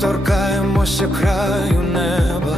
торкаємося краю неба,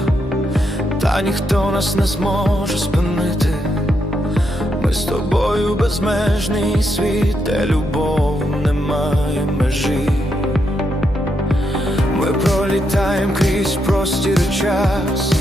та ніхто нас не зможе спинити. Ми з тобою безмежний світ, де любов немає межі. Ми пролітаємо крізь простір час,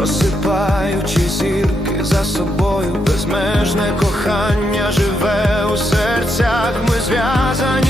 розсипаючи зірки за собою, безмежне кохання живе у серцях, ми зв'язані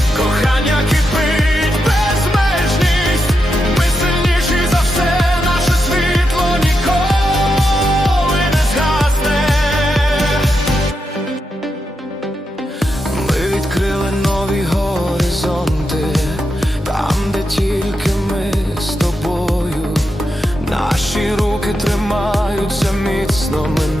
міцно, ми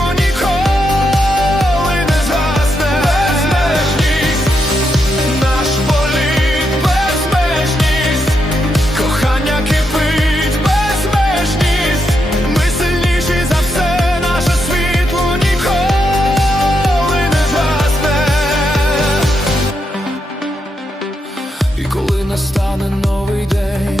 І коли настане новий день,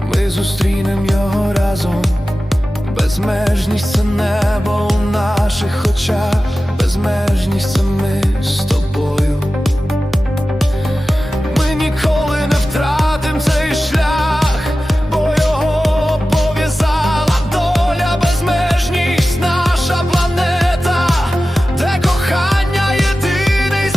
ми зустрінемо його разом. Безмежність це небо у наших очах,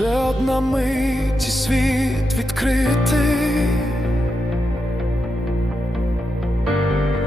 Лише одна мить і світ відкритий.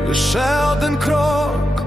Лише один крок,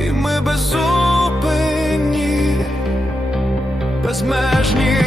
і ми беззупинні, безмежні